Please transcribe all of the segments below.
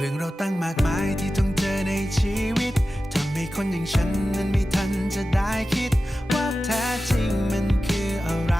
เรื่องเราตั้งมากมายที่ต้องเจอในชีวิตทำให้คนอย่างฉันนั้นไม่ทันจะได้คิด ว่าแท้จริงมันคืออะไร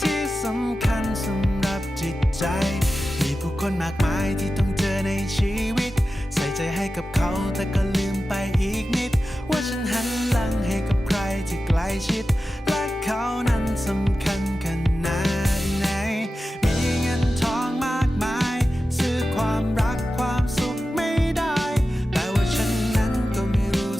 ที่สำคัญสำหรับจิตใจ มีผู้คนมากมายที่ต้องเจอในชีวิต ใส่ใจให้กับเขาแต่ก็ลืมไปอีก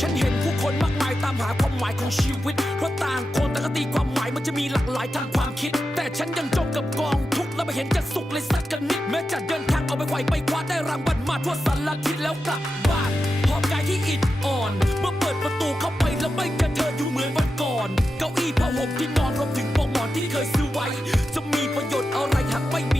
ฉันเห็นผู้คนมากมายตามหาความหมายของชีวิต เพราะต่างคนแต่ก็ตีความหมายมันจะมีหลากหลายทางความคิด แต่ฉันยังจมกับกองทุกข์และไม่เห็นจะสุขเลยสักกันนิด แม้จะเดินทางออกไปไหวไปคว้าได้รางวัลมาทั่วสารทิศแล้วกลับบ้านหอบกายที่อิดอ่อน เมื่อเปิดประตูเข้าไปแล้วไม่เจอเธออยู่เหมือนวันก่อน เก้าอี้ผ้าห่มที่นอนรวมถึงปลอกหมอนที่เคยซื้อไว้ จะมีประโยชน์อะไรหากไม่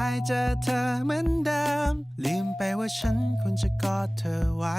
ได้เจอเธอเหมือนเดิม ลืมไปว่าฉันควรจะกอดเธอไว้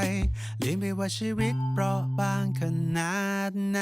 ลืมไปว่าชีวิตเปราะบางขนาดไหน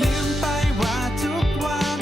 ลืมไปว่าทุกวัน